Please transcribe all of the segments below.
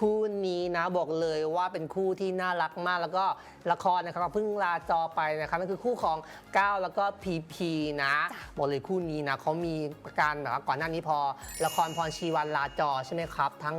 คู่นี้นะบอกเลยว่าเป็นคู่ที่น่ารักมาก แล้วก็ละครนะครับก็เพิ่งลาจอไปนะครับนั่นคือคู่ของก้าวแล้วก็พีพีนะ บอกเลยคู่นี้นะเขามีการแบบว่าก่อนหน้านี้พอละครพรชีวันลาจอใช่ไหมครับ ทั้ง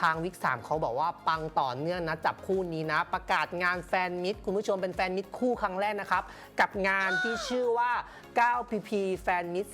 ทางวิกสามเขาบอกว่าปังต่อเนื่องนะจับคู่นี้นะ ประกาศงานแฟนมิตรคุณผู้ชมเป็นแฟนมิตรคู่ครั้งแรกนะครับ กับงานที่ชื่อว่า 9 PP แฟนมิตร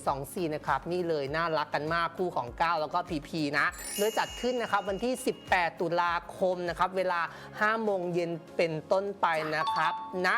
2024 นะครับนี่เลยน่ารักกันมากคู่ของ 9 แล้วก็ PP นะ โดยจัดขึ้นนะครับวันที่ 18 ตุลาคมนะครับเวลา 5 โมงเย็นเป็นต้นไปนะครับณ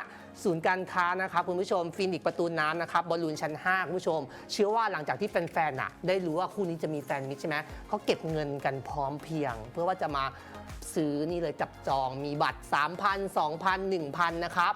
ศูนย์การค้านะครับคุณผู้ชมฟินิกประตูน้ำนะครับบอลลูนชั้น 5 คุณผู้ชม เชื่อว่าหลังจากที่แฟนๆน่ะได้รู้ว่าคู่นี้จะมีแฟนมิตใช่ไหมเขาเก็บเงินกันพร้อมเพรียง เพื่อว่าจะมาซื้อนี่เลยจับจองมีบัตร 3,000 2,000 1,000 นะครับ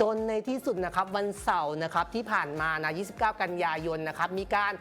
จนในที่สุดนะครับวันเสาร์นะครับที่ผ่านมานะ 29 กันยายนนะครับมีการ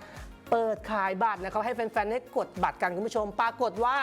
เปิดขายบัตรนะครับให้แฟนๆได้กดบัตรกันคุณผู้ชม ปรากฏว่า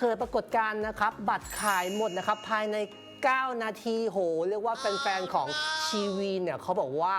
เกิดปรากฏการณ์นะครับ บัตรขายหมดนะครับภายใน 9 นาทีโห เรียกว่าแฟนๆของชีวีเนี่ยเขาบอกว่า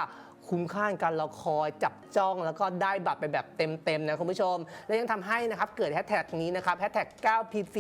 คุ้มค่าในการรอคอยจับจ้องแล้วก็ได้บัตรไปแบบเต็มๆนะคุณผู้ชม และยังทำให้นะครับเกิดแฮชแท็กนี้นะครับแฮชแท็ก 9PP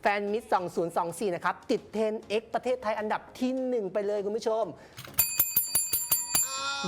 แฟนมิตร2024 นะครับ ติดเทรน X ประเทศไทยอันดับที่ 1 ไปเลยคุณผู้ชม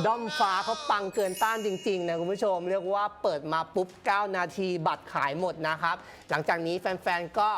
ด้อมฟ้าเขาปังเกินต้านจริงๆนะคุณผู้ชม เรียกว่าเปิดมาปุ๊บ 9 นาทีบัตรขายหมดนะครับ หลังจากนี้แฟนๆก็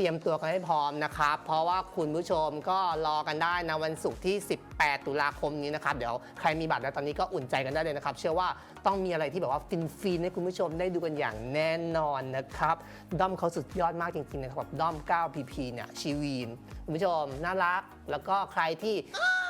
เตรียมตัวกันให้พร้อมนะครับ เพราะว่าคุณผู้ชมก็รอกันได้นะวันศุกร์ที่ 18 ตุลาคมนี้นะครับ เดี๋ยวใครมีบัตรแล้วตอนนี้ก็อุ่นใจกันได้เลยนะครับ เชื่อว่าต้องมีอะไรที่แบบว่าฟินๆให้คุณผู้ชมได้ดูกันอย่างแน่นอนนะครับ ด้อมเขาสุดยอดมากจริงๆนะครับ ด้อม 9PP เนี่ยชีวีน คุณผู้ชมน่ารัก แล้วก็ใครที่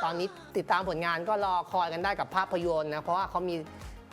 ตอนนี้ติดตามผลงานก็รอคอยกันได้กับภาพยนตร์นะ เพราะว่าเขามี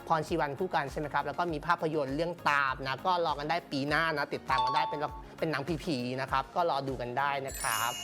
พรชีวันคู่กันใช่ไหมครับ แล้วก็มีภาพยนตร์เรื่องตามนะ ก็รอกันได้ปีหน้านะ ติดตามกันได้เป็นเป็นหนังผีๆนะครับ ก็รอดูกันได้นะครับ